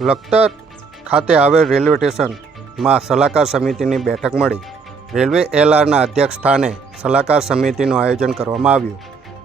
લખતર ખાતે આવેલ રેલવે સ્ટેશનમાં સલાહકાર સમિતિની બેઠક મળી. રેલવે એલઆરના અધ્યક્ષ સ્થાને સલાહકાર સમિતિનું આયોજન કરવામાં આવ્યું.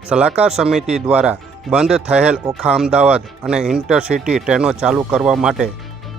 સલાહકાર સમિતિ દ્વારા બંધ થયેલ ઓખા અમદાવાદ અને ઇન્ટરસિટી ટ્રેનો ચાલુ કરવા માટે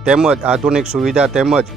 તેમજ આધુનિક સુવિધા તેમજ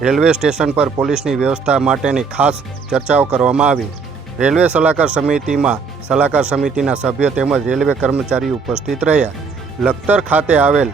રેલવે સ્ટેશન પર પોલીસની વ્યવસ્થા માટેની ખાસ ચર્ચાઓ કરવામાં આવી. રેલવે સલાહકાર સમિતિમાં સલાહકાર સમિતિના સભ્યો તેમજ રેલવે કર્મચારી ઉપસ્થિત રહ્યા. લખતર ખાતે આવેલ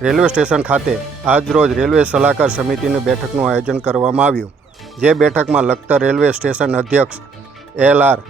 રેલવે સ્ટેશન ખાતે આજરોજ રેલવે સલાહકાર સમિતિની બેઠકનું આયોજન કરવામાં આવ્યું, જે બેઠકમાં લખતર રેલવે સ્ટેશન અધ્યક્ષ એલ આર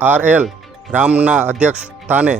આર એલ રામના અધ્યક્ષ સ્થાને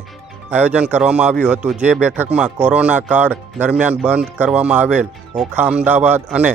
આયોજન કરવામાં આવ્યું હતું, જે બેઠકમાં કોરોના કાળ દરમિયાન બંધ કરવામાં આવેલ ઓખા અમદાવાદ અને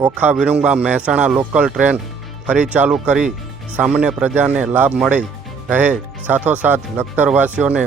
ઓખા વિરુંગા મહેસાણા લોકલ ટ્રેન ફરી ચાલુ કરી સામાન્ય પ્રજાને લાભ મળી રહે. સાથોસાથ લખતરવાસીઓને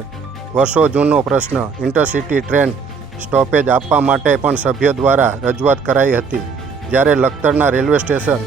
વર્ષો જૂનો પ્રશ્ન, ઇન્ટરસિટી ટ્રેન સ્ટોપેજ આપવા માટે પણ સભ્યો દ્વારા રજૂઆત કરાઈ હતી. જ્યારે લખતરના રેલવે સ્ટેશન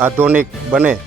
આધુનિક બને,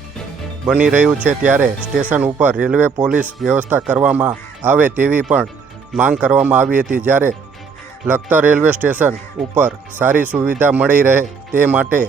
બની રહ્યું છે ત્યારે સ્ટેશન ઉપર રેલવે પોલીસ વ્યવસ્થા કરવામાં આવે તેવી પણ માંગ કરવામાં આવી હતી. જ્યારે લખતર રેલવે સ્ટેશન ઉપર સારી સુવિધા મળી રહે તે માટે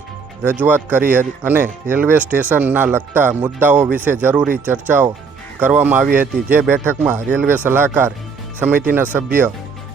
રજૂઆત કરી હતી અને રેલવે સ્ટેશનના લગતા મુદ્દાઓ વિશે જરૂરી ચર્ચાઓ કરવામાં આવી હતી. જે બેઠકમાં રેલવે સલાહકાર સમિતિના સભ્ય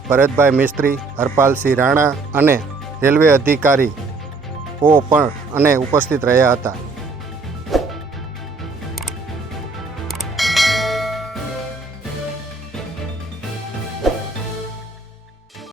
ભરતભાઈ મિસ્ત્રી હરપાલસિંહ રાણા અને રેલવે અધિકારીઓ પણ અને ઉપસ્થિત રહ્યા હતા.